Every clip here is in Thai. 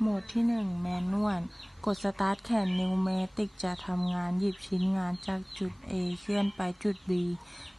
โหมดที่ 1 แมนนวลกดสตาร์ทแขนนิวเมติกจะทำงานหยิบชิ้นงานจากจุด A เคลื่อนไปจุด B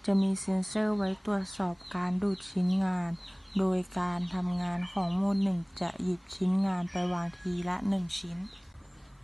จะมีเซ็นเซอร์ไว้ตรวจสอบการดูดชิ้นงาน โดยการทำงานของโหมด 1 จะหยิบชิ้นงานไปวางทีละ 1 ชิ้น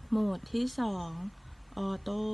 โหมดที่ 2 ออโต้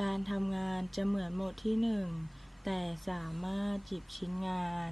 การทำงานจะเหมือนโหมดที่ 1 แต่สามารถหยิบชิ้นงาน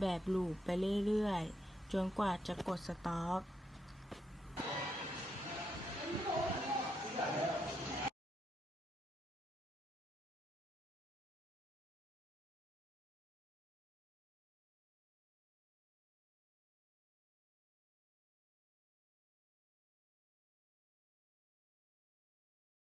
แบบลูปไปเรื่อยๆ จนกว่าจะกดสต็อป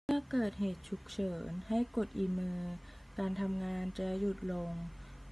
เมื่อเกิดเหตุฉุกเฉินให้กดอีเมลการทำงานจะหยุดลง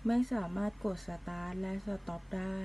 ไม่สามารถกดสตาร์ทและสต็อปได้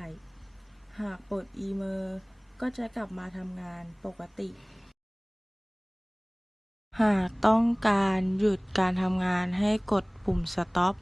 หากปลดอีเมอร์ก็จะกลับมาทำงานปกติ หากต้องการหยุดการทำงานให้กดปุ่มสต็อป